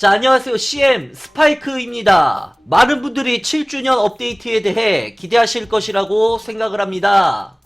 자, 안녕하세요. CM 스파이크입니다. 많은 분들이 7주년 업데이트에 대해 기대하실 것이라고 생각을 합니다.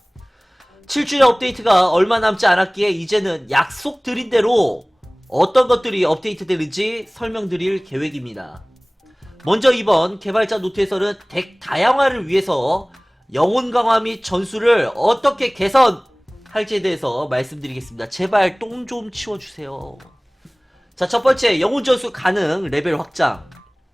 7주년 업데이트가 얼마 남지 않았기에 이제는 약속드린 대로 어떤 것들이 업데이트 되는지 설명드릴 계획입니다. 먼저 이번 개발자 노트에서는 덱 다양화를 위해서 영혼 강화 및 전술을 어떻게 개선할지에 대해서 말씀드리겠습니다. 제발 똥 좀 치워주세요. 자, 첫 번째, 영혼 전수 가능 레벨 확장.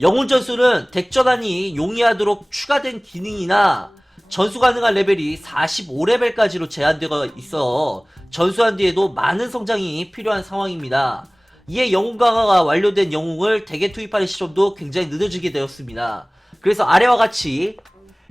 영혼 전수는 덱 전환이 용이하도록 추가된 기능이나 전수 가능한 레벨이 45레벨까지로 제한되어 있어 전수한 뒤에도 많은 성장이 필요한 상황입니다. 이에 영웅 강화가 완료된 영웅을 덱에 투입하는 시점도 굉장히 늦어지게 되었습니다. 그래서 아래와 같이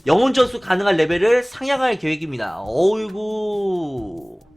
영혼 전수 가능한 레벨을 상향할 계획입니다. 어이구.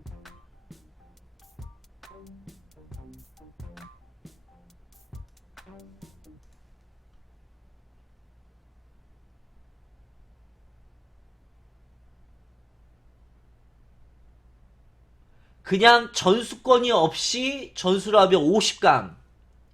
그냥 전수권이 없이 전수를 하면 50강.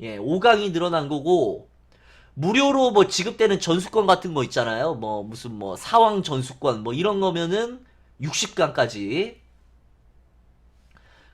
예, 5강이 늘어난 거고, 무료로 뭐 지급되는 전수권 같은 거 있잖아요. 뭐, 무슨 뭐, 사왕 전수권, 뭐 이런 거면은 60강까지.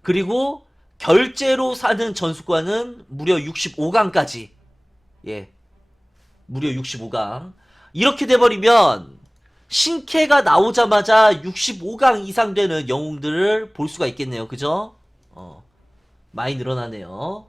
그리고, 결제로 사는 전수권은 무려 65강까지. 예. 무려 65강. 이렇게 돼버리면, 신캐가 나오자마자 65강 이상 되는 영웅들을 볼 수가 있겠네요. 그죠? 어. 많이 늘어나네요.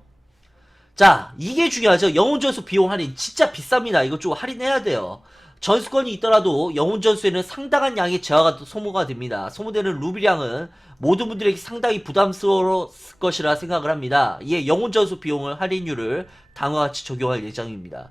자, 이게 중요하죠. 영웅 전수 비용 할인 진짜 비쌉니다. 이거 좀 할인해야 돼요. 전수권이 있더라도 영웅 전수에는 상당한 양의 재화가 또 소모가 됩니다. 소모되는 루비량은 모든 분들에게 상당히 부담스러울 것이라 생각을 합니다. 이에 영웅 전수 비용을 할인율을 다음과 같이 적용할 예정입니다.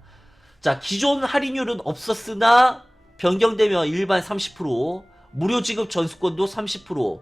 자, 기존 할인율은 없었으나 변경되면 일반 30%, 무료 지급 전수권도 30%,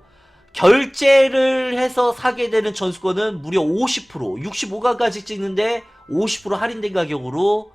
결제를 해서 사게 되는 전수권은 무려 50%, 65강까지 찍는데 50% 할인된 가격으로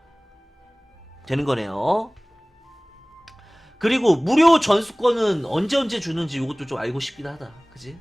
되는 거네요. 그리고 무료 전수권은 언제 언제 주는지 이것도 좀 알고 싶긴 하다. 그지?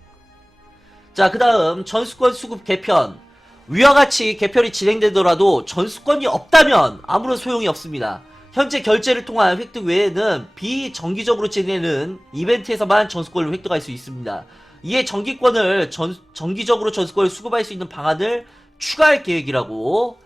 자, 그 다음 전수권 수급 개편. 위와 같이 개편이 진행되더라도 전수권이 없다면 아무런 소용이 없습니다. 현재 결제를 통한 획득 외에는 비정기적으로 진행되는 이벤트에서만 전수권을 획득할 수 있습니다. 이에 정기권을 전, 정기적으로 전수권을 수급할 수 있는 방안을 추가할 계획이라고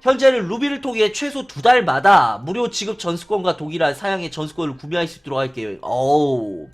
현재는 루비를 통해 최소 두 달마다 무료 지급 전수권과 동일한 사양의 전수권을 구매할 수 있도록 할 계획. 어우.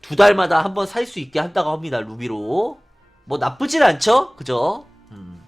두 달마다 한번 살 수 있게 한다고 합니다. 루비로. 뭐 나쁘진 않죠? 그죠? 음.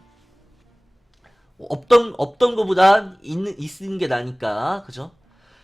없던 없던 거보단 있는 있는 게 나니까 그죠?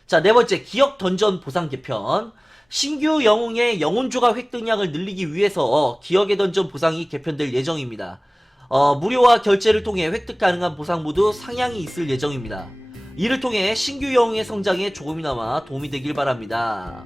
자 네 번째 기억 던전 보상 개편 신규 영웅의 영혼 조각 획득량을 늘리기 위해서 기억의 던전 보상이 개편될 예정입니다. 어, 무료와 결제를 통해 획득 가능한 보상 모두 상향이 있을 예정입니다. 이를 통해 신규 영웅의 성장에 조금이나마 도움이 되길 바랍니다.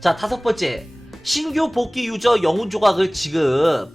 자 다섯 번째 신규 복귀 유저 영혼 조각을 지급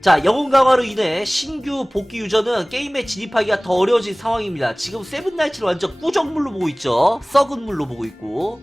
자, 영웅 강화로 인해 신규 복귀 유저는 게임에 진입하기가 더 어려워진 상황입니다. 지금 세븐나이츠를 완전 꾸정물로 보고 있죠. 썩은 물로 보고 있고.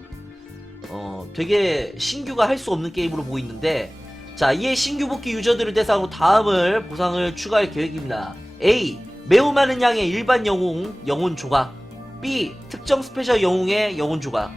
어, 되게 신규가 할 수 없는 게임으로 보고 있는데 자, 이에 신규 복귀 유저들을 대상으로 다음을 보상을 추가할 계획입니다. A. 매우 많은 양의 일반 영웅, 영혼 조각. B. 특정 스페셜 영웅의 영혼 조각.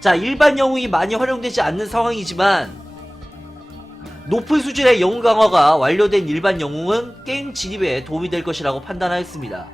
자, 일반 영웅이 많이 활용되지 않는 상황이지만 높은 수준의 영웅 강화가 완료된 일반 영웅은 게임 진입에 도움이 될 것이라고 판단하였습니다.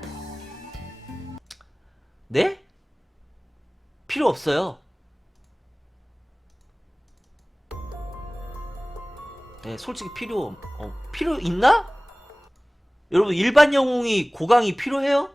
네? 필요 없어요. 네, 솔직히 필요, 어, 필요 있나? 여러분, 일반 영웅이 고강이 필요해요?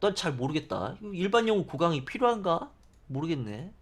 난 잘 모르겠다. 일반 영웅 고강이 필요한가? 모르겠네.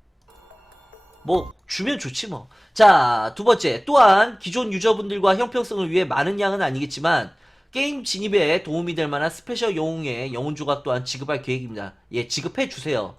뭐 주면 좋지 뭐. 자, 두 번째. 또한 기존 유저분들과 형평성을 위해 많은 양은 아니겠지만 게임 진입에 도움이 될 만한 스페셜 영웅의 영웅 조각 또한 지급할 계획입니다. 예, 지급해 주세요.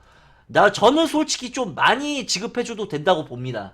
나 저는 솔직히 좀 많이 지급해 줘도 된다고 봅니다.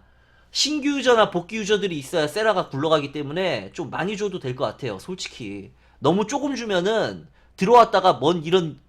신규 유저나 복귀 유저들이 있어야 세라가 굴러가기 때문에 좀 많이 줘도 될 것 같아요. 솔직히. 너무 조금 주면은 들어왔다가 뭔 이런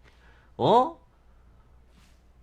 어?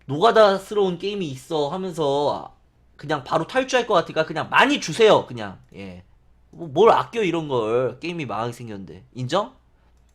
노가다스러운 게임이 있어 하면서 그냥 바로 탈주할 것 같으니까 그냥 많이 주세요. 그냥 예 뭐, 뭘 아껴 이런 걸 게임이 망하게 생겼는데 인정?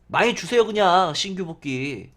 많이 주세요 그냥 신규 복귀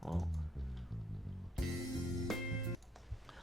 어.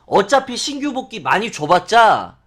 어차피 신규 복귀 많이 줘봤자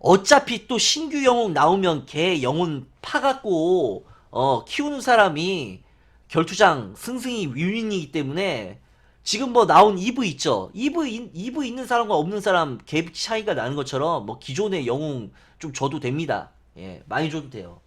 어차피 또 신규 영웅 나오면 걔 영혼 파갖고 어 키우는 사람이 결투장 승승이 윈윈이기 때문에 지금 뭐 나온 이브 있죠 인- 이브 있는 사람과 없는 사람 갭 차이가 나는 것처럼 뭐 기존의 영웅 좀 줘도 됩니다 예 많이 줘도 돼요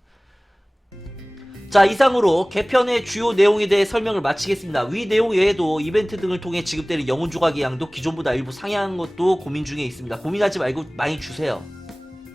자 이상으로 개편의 주요 내용에 대해 설명을 마치겠습니다. 위 내용 외에도 이벤트 등을 통해 지급되는 영혼 조각의 양도 기존보다 일부 상향한 것도 고민 중에 있습니다. 고민하지 말고 많이 주세요.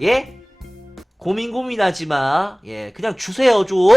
예? 고민 고민하지 마. 예, 그냥 주세요 좀.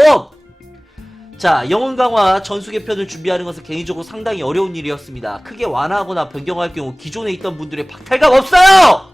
자, 영혼 강화 전수 개편을 준비하는 것은 개인적으로 상당히 어려운 일이었습니다. 크게 완화하거나 변경할 경우 기존에 있던 분들의 박탈감 없어요.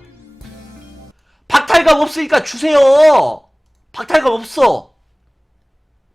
박탈감 없으니까 주세요. 박탈감 없어.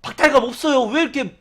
박탈감 없어요. 왜 이렇게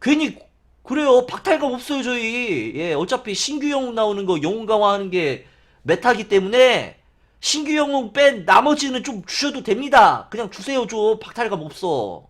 괜히 그래요. 박탈감 없어요, 저희. 예, 어차피 신규 영웅 나오는 거 영웅 강화하는 게 메타기 때문에 신규 영웅 뺀 나머지는 좀 주셔도 됩니다. 그냥 주세요, 좀. 박탈감 없어.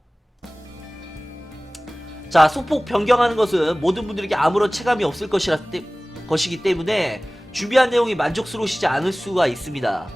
자, 소폭 변경하는 것은 모든 분들에게 아무런 체감이 없을 것이라 때, 것이기 때문에 준비한 내용이 만족스러우시지 않을 수가 있습니다.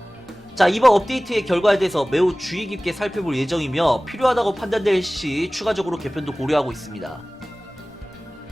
자 이번 업데이트의 결과에 대해서 매우 주의 깊게 살펴볼 예정이며 필요하다고 판단될 시 추가적으로 개편도 고려하고 있습니다.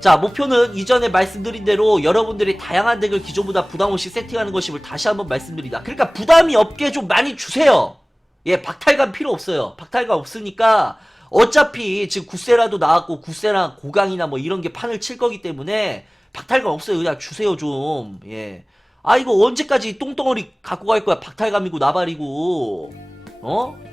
자 목표는 이전에 말씀드린 대로 여러분들이 다양한 덱을 기존보다 부담 없이 세팅하는 것임을 다시 한번 말씀드립니다. 그러니까 부담이 없게 좀 많이 주세요. 예 박탈감 필요 없어요. 박탈감 없으니까 어차피 지금 구세라도 나왔고 구세랑 고강이나 뭐 이런 게 판을 칠 거기 때문에 박탈감 없어요. 그냥 주세요 좀. 예. 아 이거 언제까지 똥덩어리 갖고 갈 거야 박탈감이고 나발이고 어?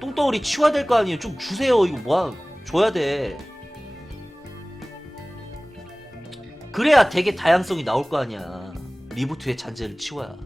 똥덩어리 치워야 될 거 아니에요 좀 주세요 이거 뭐야 줘야 돼 그래야 되게 다양성이 나올 거 아니야 리부트의 잔재를 치워야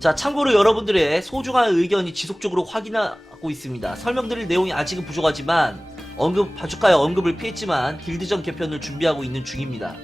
자 참고로 여러분들의 소중한 의견이 지속적으로 확인하고 있습니다 설명드릴 내용이 아직은 부족하지만 언급 바주카야 언급을 피했지만 길드전 개편을 준비하고 있는 중입니다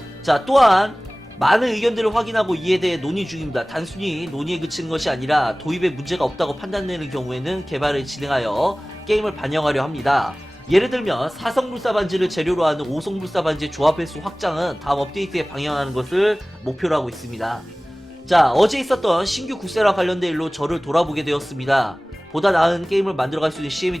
자 또한 많은 의견들을 확인하고 이에 대해 논의 중입니다. 단순히 논의에 그친 것이 아니라 도입에 문제가 없다고 판단되는 경우에는 개발을 진행하여 게임을 반영하려 합니다. 예를 들면 사성불사 반지를 재료로 하는 오성불사 반지의 조합 횟수 확장은 다음 업데이트에 방영하는 것을 목표로 하고 있습니다. 자 어제 있었던 신규 구세라 관련된 일로 저를 돌아보게 되었습니다. 보다 나은 게임을 만들어갈 수 있는 CM이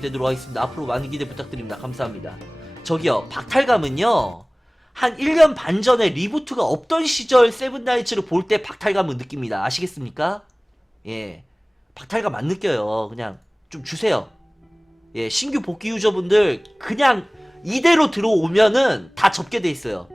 되도록 하겠습니다. 앞으로 많은 기대 부탁드립니다. 감사합니다. 저기요 박탈감은요 한 1년 반 전에 리부트가 없던 시절 세븐나이츠를 볼 때 박탈감을 느낍니다. 아시겠습니까? 예. 박탈감 안 느껴요. 그냥 좀 주세요. 예, 신규 복귀 유저분들 그냥 이대로 들어오면은 다 접게 돼 있어요.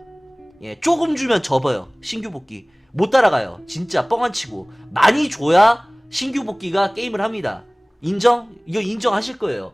예, 조금 주면 접어요. 신규 복귀. 못 따라가요. 진짜 뻥 안 치고. 많이 줘야 신규 복귀가 게임을 합니다. 인정? 이거 인정하실 거예요.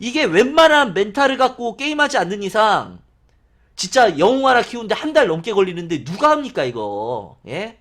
이게 웬만한 멘탈을 갖고 게임하지 않는 이상 진짜 영웅 하나 키우는데 한 달 넘게 걸리는데 누가 합니까 이거 예?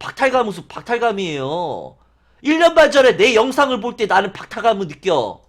박탈감 무슨 박탈감이에요 1년 반 전에 내 영상을 볼 때 나는 박탈감을 느껴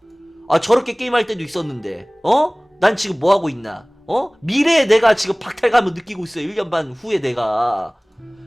아 저렇게 게임할 때도 있었는데 어? 난 지금 뭐 하고 있나 어? 미래에 내가 지금 박탈감을 느끼고 있어요 1년 반 후에 내가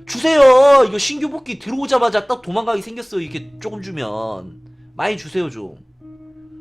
주세요 이거 신규 복귀 들어오자마자 딱 도망가게 생겼어요 이렇게 조금 주면 많이 주세요 좀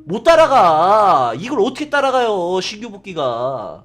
못 따라가 이걸 어떻게 따라가요 신규 복귀가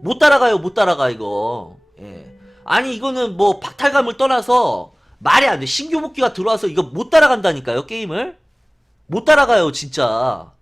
못 따라가요, 못 따라가, 이거. 예. 아니, 이거는 뭐, 박탈감을 떠나서, 말이 안 돼. 신규 복귀가 들어와서 이거 못 따라간다니까요, 게임을? 못 따라가요, 진짜.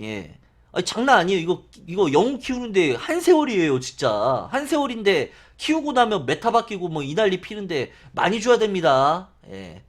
예. 아니, 장난 아니에요. 이거, 이거 영웅 키우는데 한 세월이에요, 진짜. 한 세월인데, 키우고 나면 메타 바뀌고 뭐, 이 난리 피는데, 많이 줘야 됩니다. 예.